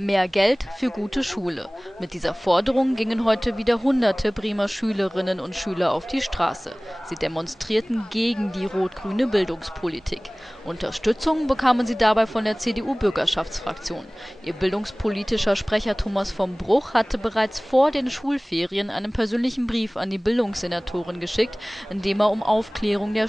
Mehr Geld für gute Schule. Mit dieser Forderung gingen heute wieder hunderte Bremer Schülerinnen und Schüler auf die Straße. Sie demonstrierten gegen die rot-grüne Bildungspolitik. Unterstützung bekamen sie dabei von der CDU-Bürgerschaftsfraktion. Ihr bildungspolitischer Sprecher Thomas vom Bruch hatte bereits vor den Schulferien einen persönlichen Brief an die Bildungssenatorin geschickt, in dem er um Aufklärung der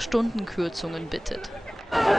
Stundenkürzungen bittet.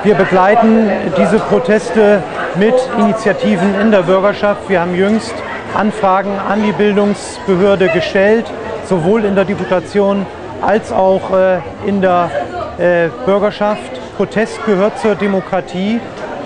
Wir begleiten diese Proteste mit Initiativen in der Bürgerschaft. Wir haben jüngst Anfragen an die Bildungsbehörde gestellt, sowohl in der Deputation als auch äh, in der äh, Bürgerschaft. Protest gehört zur Demokratie.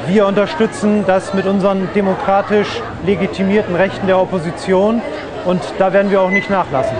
Wir unterstützen das mit unseren demokratisch legitimierten Rechten der Opposition und da werden wir auch nicht nachlassen.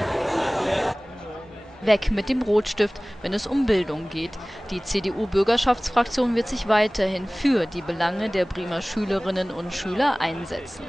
Weg mit dem Rotstift, wenn es um Bildung geht. Die CDU-Bürgerschaftsfraktion wird sich weiterhin für die Belange der Bremer Schülerinnen und Schüler einsetzen.